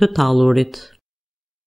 Të tallurit.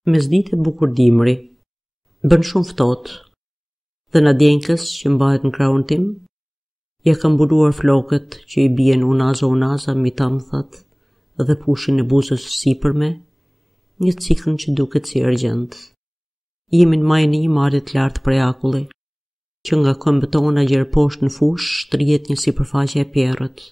Mesditë e bukur dimri. Bën shumë ftohtë. Dhe Nadjenkës që mbahet në krahun tim, ia ka mbuluar flokët që i bien unaza unaza mbi tëmthat dhe pushin e buzës së sipërme, një cikën që duket si argjend. Jemi në majën e një mali të lartë prej akulli, që nga këmbët tona gjer poshtë në fushë shtrihet një sipërfaqe e pjerrët,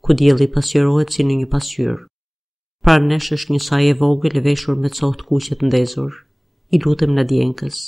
ku dielli pasqyrohet si në një pasqyrë. Pranë nesh është një sajë e vogël e veshur me cohë të kuqe të ndezur. I lutem Nadjenkës.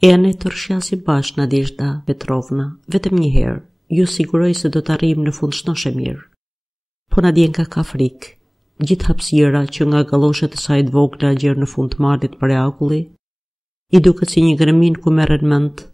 Ejani të rrëshqasim bashkë, Nadjezhda Petrovna, vetëm një herë. Ju siguroj se do të arrijmë në fund shëndoshë e mirë. Po Nadjenka ka frikë. Gjithë hapësira që nga galloshet e saj të vogla gjer në fund të malit prej akulli, i duket si një greminë ku merren mend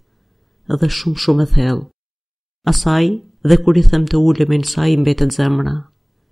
dhe shumë shumë e thellë. Asaj, dhe kur i them të ulemi në sajë i mbetet zemra.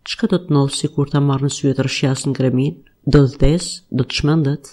Çka do të ndodhë sikur ta marrë në sy e të rrëshqasë në greminë? Do të vdesë, do të çmendet?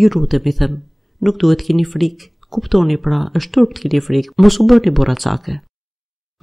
Ju lutem i them, nuk duhet të kini frikë, kuptoni pra, është turp të kini frikë, mos u bëni burracake.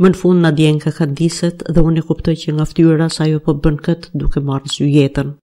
Më në fund Nadjenka kandiset dhe unë e kuptoj që nga fytyra se ajo po bën këtë duke marrë në sy jetën.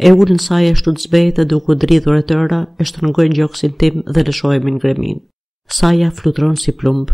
E ul në sajë ashtu të zbehtë e duke u dridhur e tëra, e shtrëngoj në gjoksin tim dhe lëshohemi në greminë. Saja fluturon si plumb,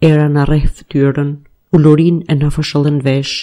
era na rreh fytyrën, ulurin e na fërshëllen në vesh,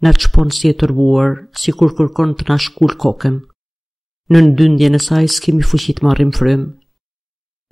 na çpon si e tërbuar, sikur kërkon të na shkulë kokën. Nën dyndjen e saj s'kemi fuqi të marrim frymë.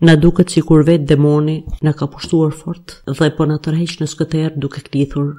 Na duket sikur vetë demoni na ka pushtuar fort dhe po na tërheq në skëterrë duke klithur.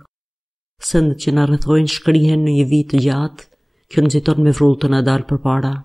Sendet që na rrethojnë shkrihen në një vijë të gjatë, që nxiton me vrull të na dalë përpara.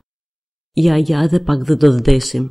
Ja, ja edhe pak dhe do të vdesim.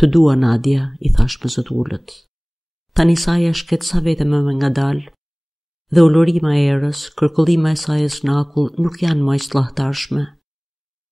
Të dua Nadia, i thashë me zë të ulët. Tani saja shket sa vete më me ngadalë, dhe ulurima e erës, kërkëllima e sajës në akull nuk janë më aq të llahtarshme.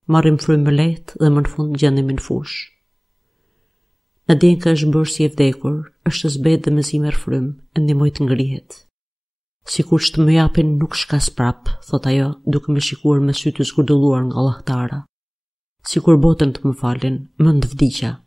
Marrim frymë më lehtë dhe më në fund gjendemi në fushë. Nadjenka është bërë si e vdekur, është e zbehtë dhe mezi merr frymë, e ndihmoj të ngrihet. Sikur ç'të më japin nuk shkas prapë, thotë ajo, duke më shikuar me sy të zgurdulluar nga llahtara. Sikur botën të më falin, mend vdiqa.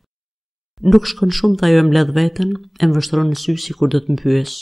Nuk shkon shumë dhe ajo e mbledh veten, e më vështron në sy sikur do të më pyesë.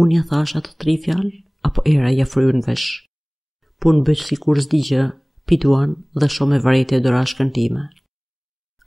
Unë ia thashë ato tri fjalë, apo era ia fryu në vesh. Po unë bëj sikur s'di gjë, pi duhan dhe shoh me vërejtje dorashkën time.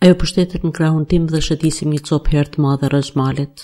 Ajo pështetet në krahun tim dhe shëtisim një copë herë të madhe rëzë malit.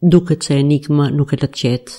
Duket se enigma nuk e lë të qetë.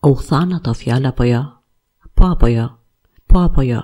A u thanë ato fjallë apo jo? Po apo jo? Po apo jo?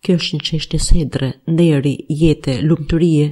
Kjo është një çështje sedre, nderi, jete, lumturie.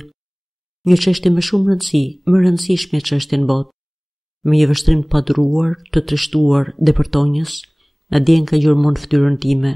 Një çështje me shumë rëndësi, më rëndësishme çështje në botë. Me një vështrim të paduruar, të trishtuar, depërtonjës, Nadjenka gjurmon fytyrën time.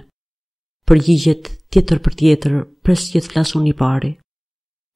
Përgjigjet tjetër për tjetër, pret që të flas unë i pari.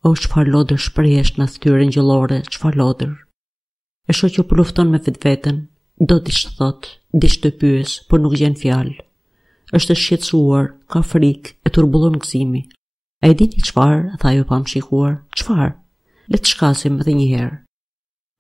O, çfarë lodër shprehjesh në atë fytyrë engjëllore, çfarë lodër? E shoh që po lufton me vetveten, do diç të thotë, diç të pyesë, por nuk gjen fjalë. Është e shqetësuar, ka frikë, e turbullon gëzimi. A e dini çfarë? tha ajo pa më shikuar. Çfarë? Le të shkasim edhe një herë.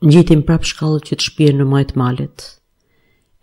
Ngjitim prap shkallët që të shpien në majë të malit.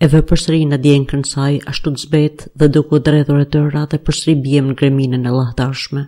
E vë përsëri Nadjenkën në sajë, ashtu të zbehtë dhe duke u dredhur e tëra dhe përsëri biem në greminën e llahtarshme.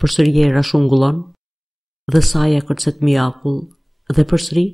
Përsëri era shungullon, dhe saja kërcet mbi akull dhe përsëri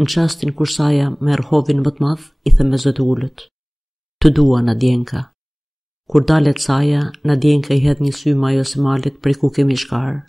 në çastin kur saja merr hovin më të madh i them me zë të ulët. Të dua, Nadjenka. Kur ndalet saja, Nadjenka i hedh një sy majës së malit prej ku kemi shkarë.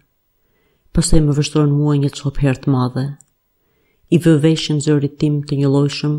Pastaj më vështron mua një copë herë të madhe. I vë veshin zërit tim të njëllojshëm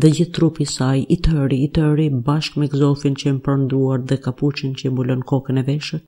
dhe gjithë trupi i saj i tëri, i tëri, bashkë me gëzofin që i mbron duart dhe kapuçin që i mbulon kokën e veshët,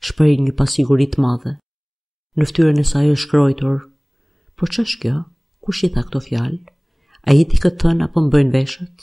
shpreh një pasiguri të madhe. Në fytyrën e saj është shkrojtur: "Po ç'është kjo? Kush i tha këto fjalë? Ai t'i ketë thënë apo më bëjnë veshët?"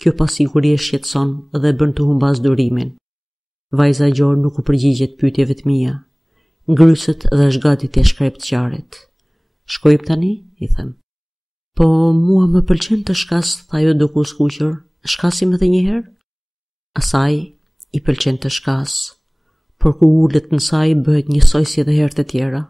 Kjo pasiguri e shqetëson dhe e bën të humbasë durimin. Vajza e gjorë nuk u përgjigjet pyetjeve të mia. Ngryset dhe është gati t'ia shkrepë të qarit. Shkojmë tani, i them. Po mua më pëlqen të shkas, tha ajo duke u skuqur. Shkasim edhe një herë? Asaj i pëlqen të shkasë, por kur ulet në sajë bëhet njësoj si edhe herët e tjera.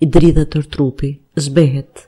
I dridhet tërë trupi, zbehet,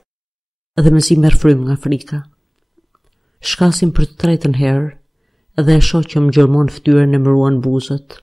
dhe mezi merr frymë nga frika. Shkasim për të tretën herë, dhe e shoh që më gjurmon fytyrën e më ruan buzët.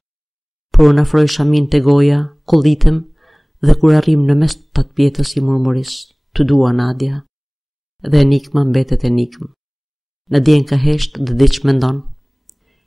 Por unë afroj shaminë te goja, kollitem, dhe kur arrijmë në mes të tatëpjetës i murmuris, të dua Nadja. Dhe enigma mbetet enigmë. Nadjenka hesht dhe diç mendon.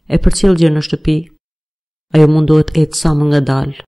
E përcjell gjer në shtëpi, ajo mundohet të ecë sa më ngadalë,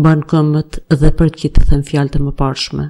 mban këmbët dhe pret që t'i them fjalët e mëparshme.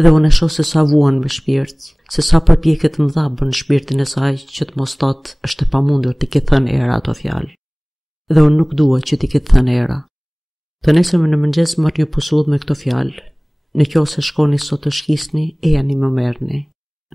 Dhe unë e shoh se sa vuan me shpirt, se sa përpjekje të mëdha bën në shpirtin e saj që të mos thotë: është e pamundur t'i ketë thënë era ato fjalë. Dhe unë nuk dua që t'i ketë thënë era. Të nesërmen në mëngjes marr një pusullë me këto fjalë, në qoftë se shkoni sot të shkisni ejani më merrni.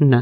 N.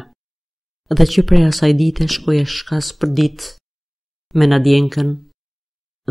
dhe që prej asaj dite shkoj e shkas përditë me nadjenkën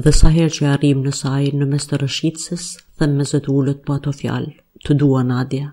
dhe sa herë që arrijmë në sajë në mes të rrëshqitëses them me zë të ulët po ato fjalë të dua nadja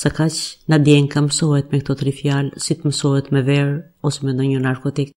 sakaq nadjenka mësohet me këto tri fjalë si të mësohet me verë ose me ndonjë narkotik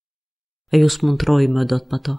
ajo s'mund të rrojë më dot pa to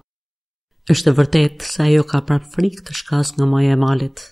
Është e vërtetë se ajo ka prapë frikë të shkasë nga maja e malit,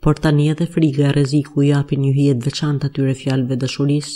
por tani edhe friga e rreziku i japin një hije të veçantë atyre fjalëve të dashurisë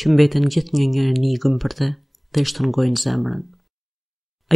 që mbeten gjithnjë një enigmë për të dhe i shtrëngojnë zemrën.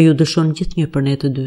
Ajo dyshon gjithnjë për ne të dy,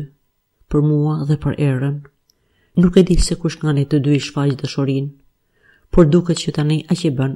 për mua dhe për erën. Nuk e di se kush nga ne të dy i shfaq dashurinë, por duket që tani aq e bën,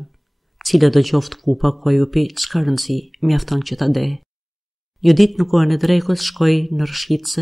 cilado qoftë kupa ku ajo pi, s'ka rëndësi, mjafton që ta dehë. Një ditë në kohën e drekës shkoj në rrëshqitëse,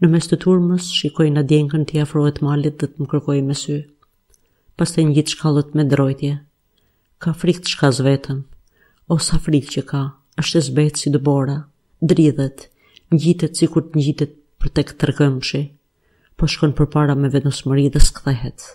në mes të turmës shikoj Nadjenkën t'i afrohet malit dhe të më kërkojë me sy. Pastaj ngjit shkallët me drojtje. Ka frikë të shkasë vetëm. O sa frikë që ka, është e zbehtë si dëbora, dridhet, ngjitet sikur të ngjitet për tek trekëmbëshi, po shkon përpara me vendosmëri dhe s'kthehet.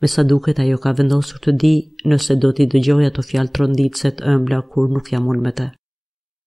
Me sa duket ajo ka vendosur të di nëse do t'i dëgjojë ato fjalë tronditëse të ëmbla kur nuk jam unë me të.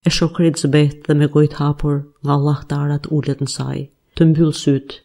E shoh krejt të zbehtë dhe me gojë të hapur nga llahtara të ulet në sajë, të mbyllë sytë,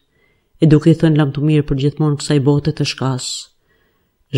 e duke i thënë lamtumirë për gjithmonë kësaj bote të shkasë.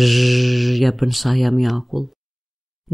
Zhhh, ia bën saja mbi akull.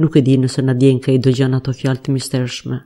Nuk e di nëse Nadjenka i dëgjon ato fjalë të mistershme.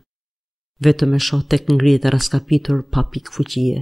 vetëm e shoh tek ngrihet e rraskapitur pa pikë fuqie.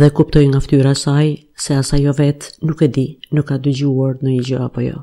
Dhe kuptoj nga fytyra e saj se as ajo vetë nuk e di, në ka dëgjuar ndonjë gjë apo jo.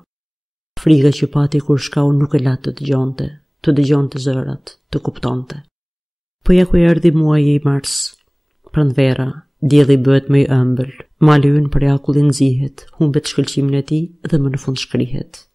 Friga që pati kur shkau nuk e la të dëgjonte, të dëgjonte zërat, të kuptonte. Po ja ku erdhi muaji mars, pranvera, dielli bëhet më i ëmbël, mali ynë prej akulli nxihet, humbet shkëlqimin e tij dhe më në fund shkrihet.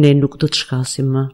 Ne nuk do të shkasim më,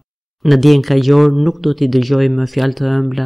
Nadjenka e gjorë nuk do t'i dëgjojë më fjalët e ëmbla,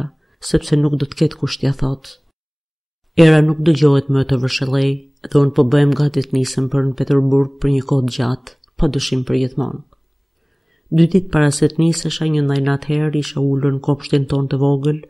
sepse nuk do të ketë kush t'ia thotë. Era nuk dëgjohet më të vërshëllejë dhe unë po bëhem gati të nisem për në Peterburg për një kohë të gjatë, pa dyshim përgjithmonë. Dy ditë para se të nisesha një ndajnatëherë isha ulur në kopshtin tonë të vogël,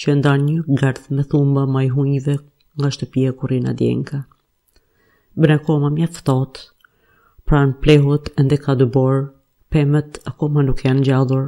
që e ndan një gardh me thumba majë hunjve nga shtëpia ku rri Nadjenka. Bën akoma mjaft ftohtë, pranë plehut ende ka dëborë, pemët akoma nuk janë ngjallur,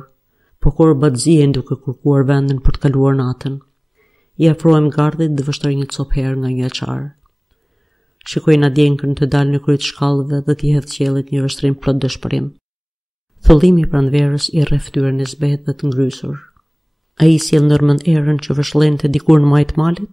po korbat ziejnë duke kërkuar vendin për të kaluar natën. I afrohem gardhit dhe vështroj një copë herë nga një e çarë. Shikoj Nadjenkën të dalë në krye të shkallëve dhe t'i hedhë qiellit një vështrim plot dëshpërim. Thëllimi i pranverës i rreh fytyrën e zbehtë dhe të ngrysur. Ai i sjell ndër mend erën që vërshëllente dikur në majë të malit,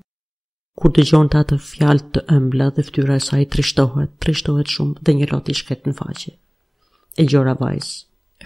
Kur dëgjonte ato fjalë të ëmbla dhe fytyra e saj trishtohet, trishtohet shumë dhe një lot i shket në faqe. E gjora vajzë,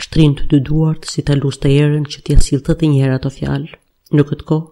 shtrin të dy duart si ta luste erën që t'ia sillte dhe një herë ato fjalë. Në këtë kohë,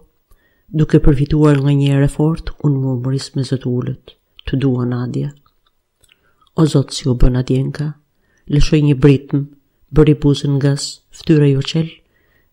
duke përfituar nga një erë e fortë, unë murmuris me zë të ulët. Të dua, Nadja. O zot si u bë Nadjenka, lëshoi një britmë, bëri buzën në gaz, ftyra iu çel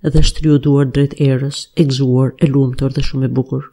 dhe shtriu duart drejt erës, e gëzuar, e lumtur dhe shumë e bukur.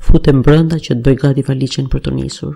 Futem brenda që të bëj gati valixhen për t'u nisur.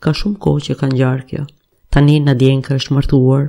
Ka shumë kohë që ka ngjarë kjo. Tani Nadjenka është martuar.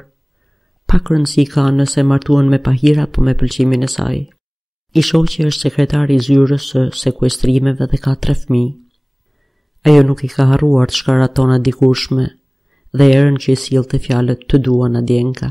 Pak rëndësi ka nëse e martuan me pahir apo me pëlqimin e saj. I shoqi është sekretar i zyrës së sekuestrimeve dhe ka tre fëmijë. Ajo nuk i ka harruar të shkarat tona të dikurshme dhe erën që i sillte fjalët të dua Nadjenka.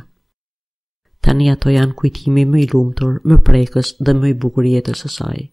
Tani ato janë kujtimi më i lumtur, më prekës dhe më i bukur i jetës së saj.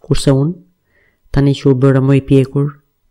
Kurse unë, tani që u bëra më i pjekur,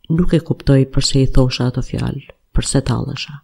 nuk e kuptoj përse i thosha ato fjalë, përse tallesha.